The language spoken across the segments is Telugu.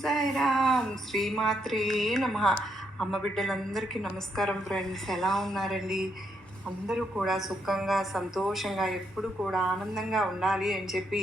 సాయిరామ్ శ్రీమాత్రే నమ. అమ్మ బిడ్డలందరికీ నమస్కారం ఫ్రెండ్స్. ఎలా ఉన్నారండి? అందరూ కూడా సుఖంగా సంతోషంగా ఎప్పుడు కూడా ఆనందంగా ఉండాలి అని చెప్పి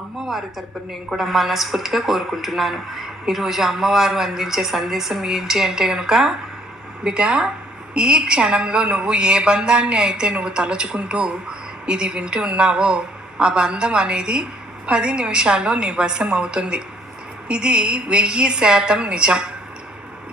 అమ్మవారి తరపున నేను కూడా మనస్ఫూర్తిగా కోరుకుంటున్నాను. ఈరోజు అమ్మవారు అందించే సందేశం ఏంటి అంటే కనుక బిడ్డ ఈ క్షణంలో నువ్వు ఏ బంధాన్ని అయితే నువ్వు తలుచుకుంటూ ఇది వింటూ ఉన్నావో ఆ బంధం అనేది పది నిమిషాల్లో నీ వశం అవుతుంది. ఇది వెయ్యి శాతం నిజం.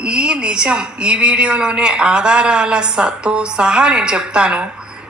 ఈ నిజం ఈ వీడియోలోనే ఆధారాల సతో సహా నేను చెప్తాను.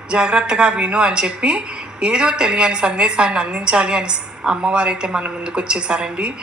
జాగ్రత్తగా విను అని చెప్పి ఏదో తెలియని సందేశాన్ని అందించాలి అని అమ్మవారైతే మన ముందుకు వచ్చేసారండి.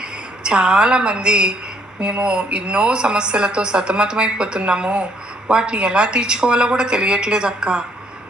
చాలామంది మేము ఎన్నో సమస్యలతో సతమతమైపోతున్నాము. వాటిని ఎలా తీర్చుకోవాలో కూడా తెలియట్లేదు అక్క.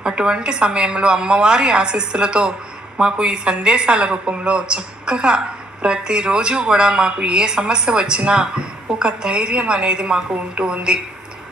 అటువంటి సమయంలో అమ్మవారి ఆశీస్సులతో మాకు ఈ సందేశాల రూపంలో చక్కగా ప్రతిరోజు కూడా మాకు ఏ సమస్య వచ్చినా ఒక ధైర్యం అనేది మాకు ఉంటూ ఉంది.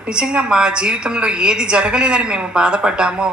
నిజంగా మా జీవితంలో ఏది జరగలేదని మేము బాధపడ్డామో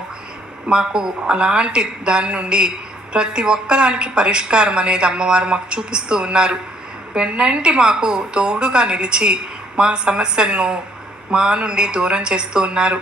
మాకు అలాంటి దాని నుండి ప్రతి ఒక్కదానికి పరిష్కారం అనేది అమ్మవారు మాకు చూపిస్తూ ఉన్నారు. వెన్నంటి మాకు తోడుగా నిలిచి మా సమస్యలను మా నుండి దూరం చేస్తూ ఉన్నారు.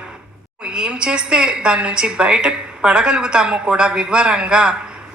ఏం చేస్తే దాని నుంచి బయట పడగలుగుతామో కూడా వివరంగా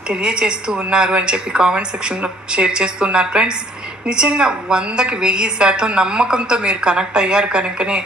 తెలియచేస్తూ ఉన్నారు అని చెప్పి కామెంట్ సెక్షన్లో షేర్ చేస్తున్నారు. ఫ్రెండ్స్ నిజంగా వందకి వెయ్యి శాతం నమ్మకంతో మీరు కనెక్ట్ అయ్యారు కనుకనే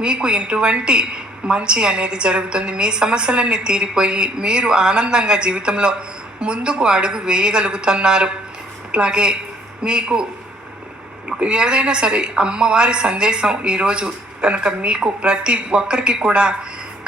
మీకు ఇటువంటి మంచి అనేది జరుగుతుంది. మీ సమస్యలన్నీ తీరిపోయి మీరు ఆనందంగా జీవితంలో ముందుకు అడుగు వేయగలుగుతున్నారు. అలాగే మీకు ఏదైనా సరే అమ్మవారి సందేశం ఈరోజు కనుక మీకు ప్రతి ఒక్కరికి కూడా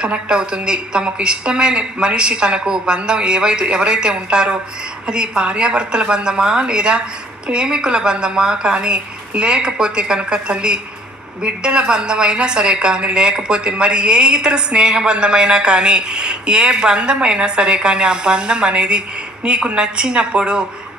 కనెక్ట్ అవుతుంది. తమకు ఇష్టమైన మనిషి తనకు బంధం ఏవైతే ఎవరైతే ఉంటారో అది భార్యాభర్తల బంధమా లేదా ప్రేమికుల బంధమా కానీ లేకపోతే కనుక తల్లి బిడ్డల బంధమైనా సరే కానీ లేకపోతే మరి ఏ ఇతర స్నేహ బంధమైనా కానీ ఏ బంధమైనా సరే కానీ ఆ బంధం అనేది నీకు నచ్చినప్పుడు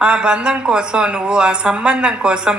ఆ బంధం కోసం నువ్వు ఆ సంబంధం కోసం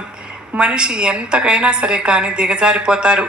మనిషి ఎంతకైనా సరే కానీ దిగజారిపోతారు.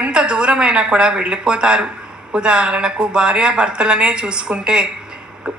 ఎంత దూరమైనా కూడా వెళ్ళిపోతారు. ఉదాహరణకు భార్యాభర్తలనే చూసుకుంటే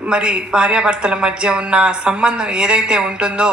మరి భార్యాభర్తల మధ్య ఉన్న సంబంధం ఏదైతే ఉంటుందో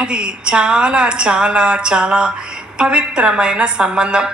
అది చాలా చాలా చాలా పవిత్రమైన సంబంధం.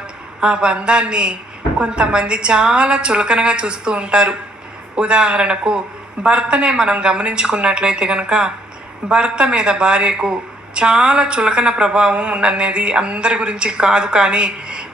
ఆ బంధాన్ని కొంతమంది చాలా చులకనగా చూస్తూ ఉంటారు. ఉదాహరణకు భర్తనే మనం గమనించుకున్నట్లయితే కనుక భర్త మీద భార్యకు చాలా చులకన ప్రభావం అనేది అందరి గురించి కాదు కానీ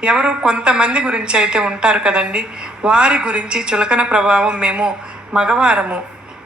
ఎవరో కొంతమంది గురించి అయితే ఉంటారు కదండి. వారి గురించి చులకన ప్రభావం మేము మగవారము.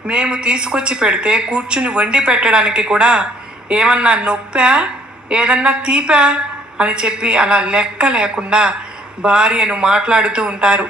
మేము తీసుకొచ్చి పెడితే కూర్చుని వండి పెట్టడానికి కూడా ఏమన్నా నొప్పా? ఏదన్నా తీపా? అని చెప్పి అలా లెక్క లేకుండా భార్యను మాట్లాడుతూ ఉంటారు.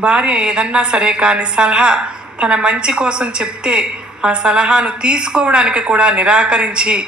భార్య ఏదన్నా సరే కానీ సలహా తన మంచి కోసం చెప్తే ఆ సలహాను తీసుకోవడానికి కూడా నిరాకరించి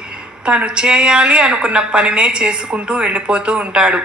తను చేయాలి అనుకున్న పనినే చేసుకుంటూ వెళ్ళిపోతూ ఉంటాడు.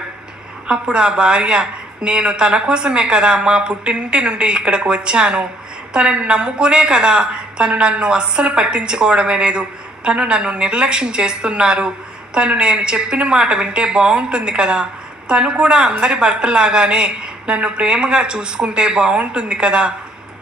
అప్పుడు ఆ భార్య నేను తన కోసమే కదా మా పుట్టింటి నుండి ఇక్కడికి వచ్చాను. తనని నమ్ముకునే కదా తను నన్ను అస్సలు పట్టించుకోవడమే లేదు. తను నన్ను నిర్లక్ష్యం చేస్తున్నారు. తను నేను చెప్పిన మాట వింటే బాగుంటుంది కదా. తను కూడా అందరి భర్తలాగానే నన్ను ప్రేమగా చూసుకుంటే బాగుంటుంది కదా.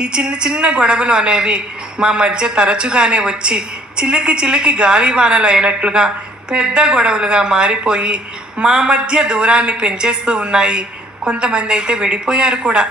ఈ చిన్న చిన్న గొడవలు అనేవి మా మధ్య తరచుగానే వచ్చి చిలికి చిలికి గాలివానలు అయినట్లుగా పెద్ద గొడవలుగా మారిపోయి మా మధ్య దూరాన్ని పెంచేస్తూ ఉన్నాయి. కొంతమంది అయితే విడిపోయారు కూడా.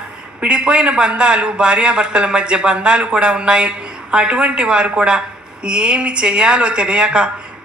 విడిపోయిన బంధాలు భార్యాభర్తల మధ్య బంధాలు కూడా ఉన్నాయి. అటువంటి వారు కూడా ఏమి చేయాలో తెలియక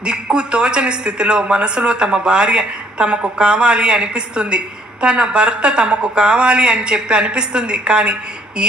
దిక్కు తోచని స్థితిలో మనసులో తమ భార్య తమకు కావాలి అనిపిస్తుంది. తన భర్త తమకు కావాలి అని చెప్పి అనిపిస్తుంది. కానీ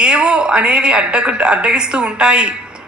ఏవో అనేవి అడ్డకు అడ్డగిస్తూ ఉంటాయి.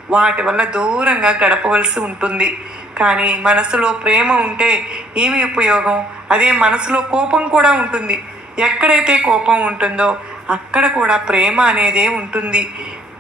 వాటి వల్ల దూరంగా గడపవలసి ఉంటుంది. కానీ మనసులో ప్రేమ ఉంటే ఏమి ఉపయోగం? అదే మనసులో కోపం కూడా ఉంటుంది. ఎక్కడైతే కోపం ఉంటుందో అక్కడ కూడా ప్రేమ అనేదే ఉంటుంది.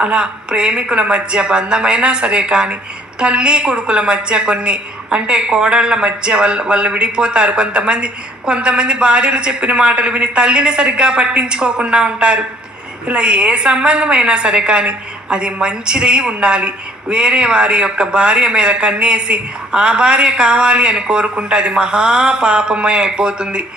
అలా ప్రేమికుల మధ్య బంధమైనా సరే కానీ తల్లి కొడుకుల మధ్య కొన్ని అంటే కోడళ్ళ మధ్య వాళ్ళ వాళ్ళు విడిపోతారు. కొంతమంది కొంతమంది భార్యలు చెప్పిన మాటలు విని తల్లిని సరిగ్గా పట్టించుకోకుండా ఉంటారు. ఇలా ఏ సంబంధమైనా సరే కానీ అది మంచిదై ఉండాలి. వేరే వారి యొక్క భార్య మీద కన్నేసి ఆ భార్య కావాలి అని కోరుకుంటే అది మహాపాపమే అయిపోతుంది.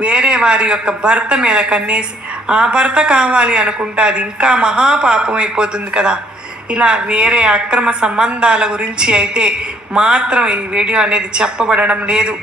వేరే వారి యొక్క భర్త మీద కన్నేసి ఆ భర్త కావాలి అనుకుంటే అది ఇంకా మహాపాపం అయిపోతుంది కదా. ఇలా వేరే అక్రమ సంబంధాల గురించి అయితే మాత్రం ఈ వీడియో అనేది చెప్పబడడం లేదు.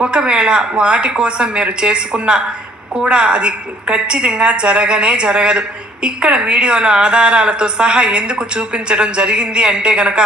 ఒకవేళ వాటి కోసం మీరు చేసుకున్న కూడా అది ఖచ్చితంగా జరగనే జరగదు. ఇక్కడ వీడియోలో ఆధారాలతో సహా ఎందుకు చూపించడం జరిగింది అంటే గనక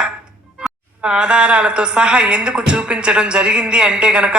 ఆధారాలతో సహా ఎందుకు చూపించడం జరిగింది అంటే గనక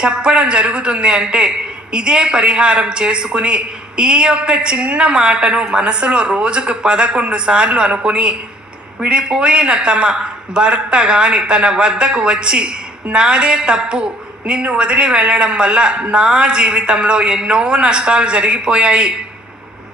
చెప్పడం జరుగుతుంది అంటే ఇదే పరిహారం చేసుకుని ఈ యొక్క చిన్న మాటను మనసులో రోజుకు పదకొండు సార్లు అనుకుని విడిపోయిన తమ భర్త గాని తన వద్దకు వచ్చి నాదే తప్పు నిన్ను వదిలి వెళ్ళడం వల్ల నా జీవితంలో ఎన్నో నష్టాలు జరిగిపోయాయి.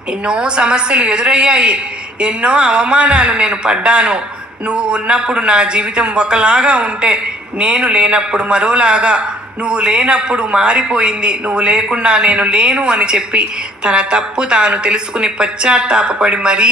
ఎన్నో సమస్యలు ఎదురయ్యాయి. ఎన్నో అవమానాలు నేను పడ్డాను. నువ్వు ఉన్నప్పుడు నా జీవితం ఒకలాగా ఉంటే నేను లేనప్పుడు మరోలాగా. నువ్వు లేనప్పుడు మారిపోయింది. నువ్వు లేకుండా నేను లేను అని చెప్పి తన తప్పు తాను తెలుసుకుని పశ్చాత్తాపపడి మరీ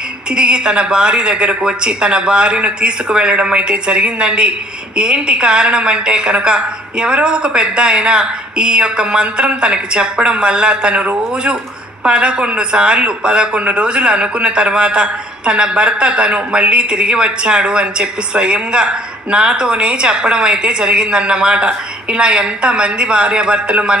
తిరిగి తన భార్య దగ్గరకు వచ్చి తన భార్యను తీసుకువెళ్ళడం అయితే జరిగిందండి. ఏంటి కారణం అంటే కనుక ఎవరో ఒక పెద్ద అయినా ఈ యొక్క మంత్రం తనకి చెప్పడం వల్ల తను రోజు పదకొండు సార్లు పదకొండు రోజులు అనుకున్న తర్వాత తన భర్త తను మళ్ళీ తిరిగి వచ్చాడు అని చెప్పి స్వయంగా నాతోనే చెప్పడం అయితే జరిగిందన్నమాట. ఇలా ఎంతమంది భార్యాభర్తలు మన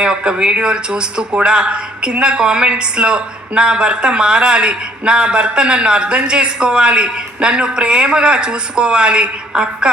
యొక్క వీడియోలు చూస్తూ కూడా కింద కామెంట్స్లో నా భర్త మారాలి నా భర్త నన్ను అర్థం చేసుకోవాలి నన్ను ప్రేమగా చూసుకోవాలి అక్క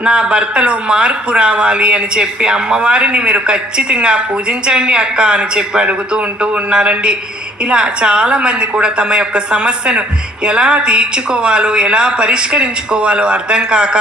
నా భర్తలో మార్పు రావాలి అని చెప్పి అమ్మవారిని మీరు ఖచ్చితంగా పూజించండి అక్క అని చెప్పి అడుగుతూ ఉంటూ ఉన్నారండి. ఇలా చాలామంది కూడా తమ యొక్క సమస్యను ఎలా తీర్చుకోవాలో ఎలా పరిష్కరించుకోవాలో అర్థం కాక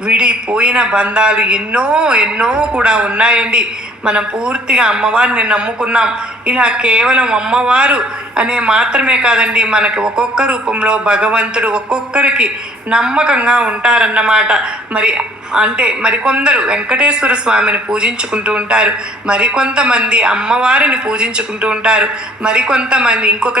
విడిపోయిన బంధాలు ఎన్నో ఎన్నో కూడా ఉన్నాయండి. మనం పూర్తిగా అమ్మవారిని నమ్ముకున్నాం. ఇలా కేవలం అమ్మవారు అనే మాత్రమే కాదండి మనకి ఒక్కొక్క రూపంలో భగవంతుడు ఒక్కొక్కరికి నమ్మకంగా ఉంటారన్నమాట. మరి అంటే మరికొందరు వెంకటేశ్వర స్వామిని పూజించుకుంటూ ఉంటారు. మరికొంతమంది అమ్మవారిని పూజించుకుంటూ ఉంటారు. మరికొంతమంది ఇంకొక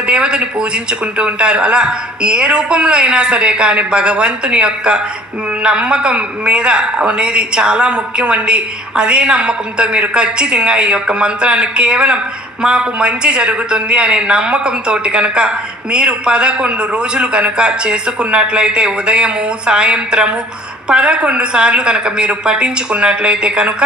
దేవతని పూజించుకుంటూ ఉంటారు. అలా ఏ రూపంలో అయినా సరే కానీ భగవంతుని యొక్క నమ్మకం మీద అనేది చాలా ముఖ్యం అండి. అదే నమ్మకంతో మీరు ఖచ్చితంగా ఈ యొక్క మంత్రాన్ని కేవలం మాకు మంచి జరుగుతుంది అనే నమ్మకంతో కనుక మీరు పదకొండు రోజులు కనుక చేసుకున్నట్లయితే ఉదయము సాయంత్రము పదకొండు సార్లు కనుక మీరు పఠించుకున్నట్లయితే కనుక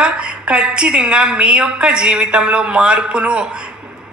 ఖచ్చితంగా మీ యొక్క జీవితంలో మార్పును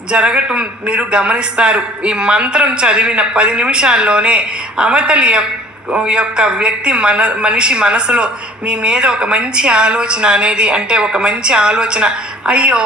జరగటం మీరు గమనిస్తారు. ఈ మంత్రం చదివిన పది నిమిషాల్లోనే అవతలి యొక్క యొక్క వ్యక్తి మన మనిషి మనసులో మీ మీద ఒక మంచి ఆలోచన అనేది అంటే ఒక మంచి ఆలోచన అయ్యో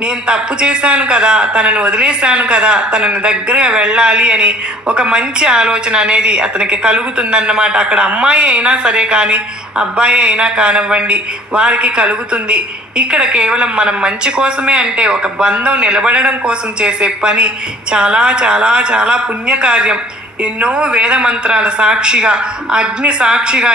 నేను తప్పు చేశాను కదా తనను వదిలేశాను కదా తనని దగ్గర వెళ్ళాలి అని ఒక మంచి ఆలోచన అనేది అతనికి కలుగుతుందన్నమాట. అక్కడ అమ్మాయి అయినా సరే కానీ అబ్బాయి అయినా కానివ్వండి వారికి కలుగుతుంది. ఇక్కడ కేవలం మనం మంచి కోసమే అంటే ఒక బంధం నిలబడడం కోసం చేసే పని చాలా చాలా చాలా పుణ్యకార్యం. ఎన్నో వేద మంత్రాల సాక్షిగా అగ్ని సాక్షిగా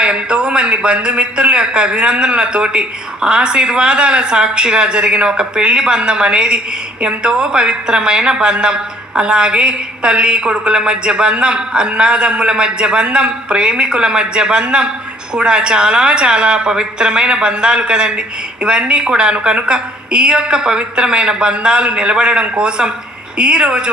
ఎంతోమంది బంధుమిత్రుల యొక్క అభినందనలతోటి ఆశీర్వాదాల సాక్షిగా జరిగిన ఒక పెళ్ళి బంధం అనేది ఎంతో పవిత్రమైన బంధం. అలాగే తల్లి కొడుకుల మధ్య బంధం అన్నాదమ్ముల మధ్య బంధం ప్రేమికుల మధ్య బంధం కూడా చాలా చాలా పవిత్రమైన బంధాలు కదండి. ఇవన్నీ కూడాను కనుక ఈ యొక్క పవిత్రమైన బంధాలు నిలబడడం కోసం ఈరోజు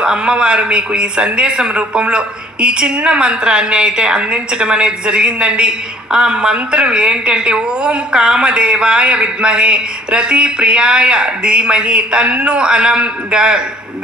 అమ్మవారు మీకు ఈ సందేశం రూపంలో ఈ చిన్న మంత్రాన్ని అయితే అందించడం అనేది జరిగిందండి. ఆ మంత్రం ఏంటంటే ఓం కామదేవాయ విద్మహే రతి ప్రియాయ ధీమహి తన్ను అనం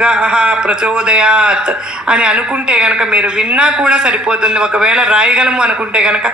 గహ ప్రచోదయాత్ అని అనుకుంటే కనుక మీరు విన్నా కూడా సరిపోతుంది. ఒకవేళ రాయగలము అనుకుంటే కనుక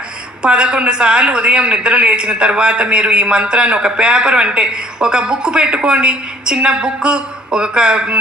పదకొండు సార్లు ఉదయం నిద్ర లేచిన తర్వాత మీరు ఈ మంత్రాన్ని ఒక పేపర్ అంటే ఒక బుక్ పెట్టుకోండి. చిన్న బుక్ ఒక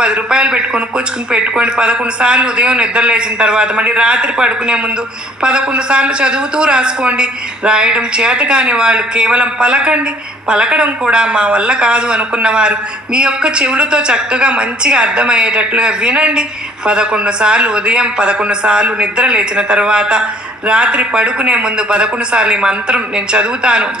పది రూపాయలు పెట్టుకొని కూర్చుకుని పెట్టుకోండి. పదకొండు సార్లు ఉదయం నిద్ర లేచిన తర్వాత మళ్ళీ రాత్రి పడుకునే ముందు పదకొండు సార్లు చదువుతూ రాసుకోండి. రాయడం చేత కాని వాళ్ళు కేవలం పలకండి. పలకడం కూడా మా వల్ల కాదు అనుకున్నవారు. మీ యొక్క చెవులతో చక్కగా మంచిగా అర్థమయ్యేటట్లుగా వినండి. పదకొండు సార్లు ఉదయం పదకొండు సార్లు నిద్ర లేచిన తర్వాత రాత్రి పడుకునే ముందు పదకొండు సార్లు ఈ మంత్రం నేను చదువుతాను.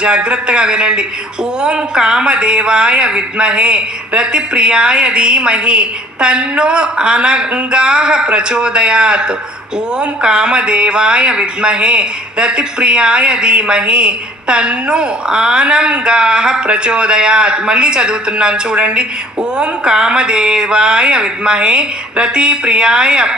జాగ్రత్తగా వినండి. ఓం కామదేవాయ విద్మహే రతి ప్రియాయ ధీమహి తన్నో అనంగాహ ప్రచోదయాత్. ఓం కామదేవాయ విద్మహే రతిప్రియాయ ధీమహి తన్ను ఆనంగాహ ప్రచోదయాత్. మళ్ళీ చదువుతున్నాను చూడండి. ఓం కామదేవాయ విద్మహే రతిప్రియాయ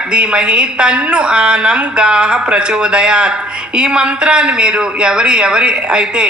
ధీమహి తన్ను ఆనం గాహ ప్రచోదయాత్ ఈ మంత్రాన్ని మీరు ఎవరి ఎవరి అయితే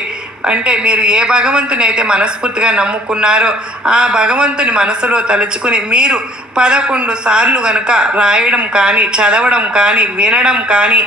అంటే మీరు ఏ భగవంతుని అయితే మనస్ఫూర్తిగా నమ్ముకున్నారో ఆ భగవంతుని మనసులో తలుచుకుని మీరు పదకొండు సార్లు కనుక రాయడం కానీ చదవడం కానీ వినడం కానీ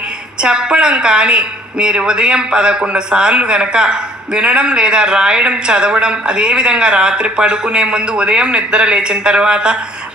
చెప్పడం కానీ మీరు ఉదయం పదకొండు సార్లు గనక వినడం లేదా రాయడం చదవడం అదేవిధంగా రాత్రి పడుకునే ముందు ఉదయం నిద్ర లేచిన తర్వాత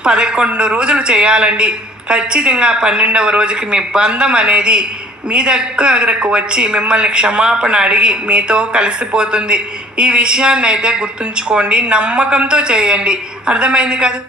పదకొండు రోజులు చేయాలండి. ఖచ్చితంగా పన్నెండవ రోజుకి మీ బంధం అనేది మీ దగ్గరకు వచ్చి మిమ్మల్ని క్షమాపణ అడిగి మీతో కలిసిపోతుంది. ఈ విషయాన్ని అయితే గుర్తుంచుకోండి. నమ్మకంతో చేయండి. అర్థమైంది కదా?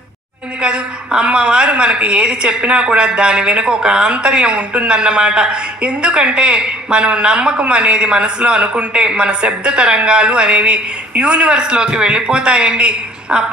కాదు? అమ్మవారు మనకి ఏది చెప్పినా కూడా దాని వెనుక ఒక ఆంతర్యం ఉంటుందన్నమాట. ఎందుకంటే మనం నమ్మకం అనేది మనసులో అనుకుంటే మన శబ్ద తరంగాలు అనేవి యూనివర్స్లోకి వెళ్ళిపోతాయండి.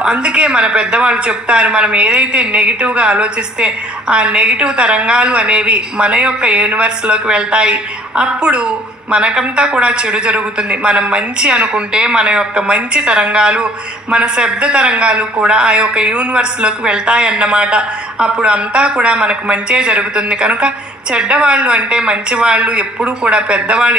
అందుకే మన పెద్దవాళ్ళు చెప్తారు మనం ఏదైతే నెగిటివ్గా ఆలోచిస్తే ఆ నెగిటివ్ తరంగాలు అనేవి మన యొక్క యూనివర్స్లోకి వెళ్తాయి. అప్పుడు మనకంతా కూడా చెడు జరుగుతుంది. మనం మంచి అనుకుంటే మన యొక్క మంచి తరంగాలు మన శబ్ద తరంగాలు కూడా ఆ యొక్క యూనివర్స్లోకి వెళ్తాయన్నమాట. అప్పుడు అంతా కూడా మనకు మంచే జరుగుతుంది. కనుక చెడ్డవాళ్ళు అంటే మంచివాళ్ళు ఎప్పుడూ కూడా పెద్దవాళ్ళు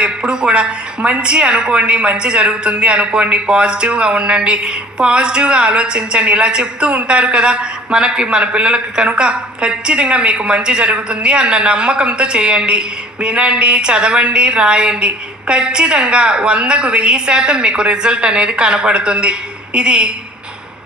ఎప్పుడూ కూడా మంచి అనుకోండి మంచి జరుగుతుంది అనుకోండి పాజిటివ్గా ఉండండి పాజిటివ్గా ఆలోచించండి. ఇలా చెప్తూ ఉంటారు కదా మనకి మన పిల్లలకి కనుక ఖచ్చితంగా మీకు మంచి జరుగుతుంది అన్న నమ్మకంతో చేయండి. వినండి చదవండి రాయండి. ఖచ్చితంగా వందకు వెయ్యి శాతం మీకు రిజల్ట్ అనేది కనపడుతుంది. ఇది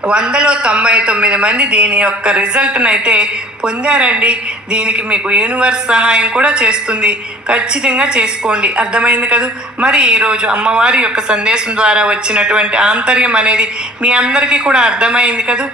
వందలో తొంభై తొమ్మిది మంది దీని యొక్క రిజల్ట్ని అయితే పొందారండి. దీనికి మీకు యూనివర్స్ సహాయం కూడా చేస్తుంది. ఖచ్చితంగా చేసుకోండి. అర్థమైంది కదూ? మరి ఈరోజు అమ్మవారి యొక్క సందేశం ద్వారా వచ్చినటువంటి ఆంతర్యం అనేది మీ అందరికీ కూడా అర్థమైంది కదూ?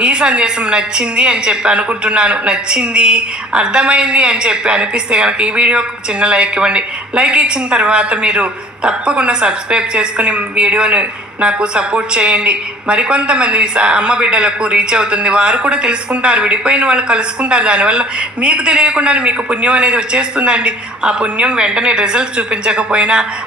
ఈ సందేశం నచ్చింది అని చెప్పి అనుకుంటున్నాను. నచ్చింది అర్థమైంది అని చెప్పి అనిపిస్తే కనుక ఈ వీడియో చిన్న లైక్ ఇవ్వండి. లైక్ ఇచ్చిన తర్వాత మీరు తప్పకుండా సబ్స్క్రైబ్ చేసుకుని వీడియోని నాకు సపోర్ట్ చేయండి. మరికొంతమంది స- అమ్మ బిడ్డలకు రీచ్ అవుతుంది. వారు కూడా తెలుసుకుంటారు విడిపోయిన వాళ్ళు కలుసుకుంటారు. దానివల్ల మీకు తెలియకుండానే మీకు పుణ్యం అనేది వచ్చేస్తుందండి. ఆ పుణ్యం వెంటనే రిజల్ట్ చూపించకపోయినా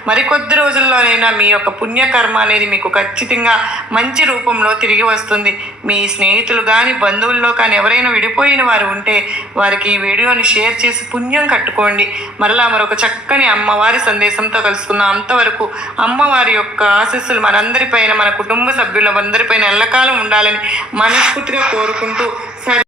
మరికొద్ది రోజుల్లోనైనా మీ యొక్క పుణ్యకర్మ అనేది మీకు ఖచ్చితంగా మంచి రూపంలో తిరిగి వస్తుంది. మీ స్నేహితులు కానీ బంధువుల్లో కానీ ఎవరైనా విడిపోయిన వారు ఉంటే వారికి ఈ వీడియోని షేర్ చేసి పుణ్యం కట్టుకోండి. మరలా మరొక చక్కని అమ్మవారి సందేశంతో కలుసుకుందాం. అంతవరకు అమ్మవారి యొక్క ఆశీస్సులు మనందరిపైన మన కుటుంబ సభ్యులందరిపైన ఎల్లకాలం ఉండాలని మనస్ఫూర్తిగా కోరుకుంటూ సరే.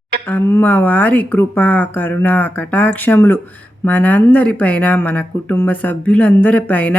అమ్మవారి కృప కరుణ కటాక్షములు మనందరిపైన మన కుటుంబ సభ్యులందరిపైన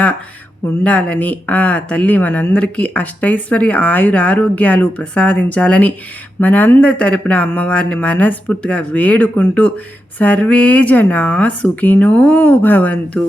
ఉండాలని ఆ తల్లి మనందరికీ అష్టైశ్వర్య ఆయురారోగ్యాలు ప్రసాదించాలని మనందరి తరపున అమ్మవారిని మనస్ఫూర్తిగా వేడుకుంటూ సర్వేజన సుఖినో భవంతు.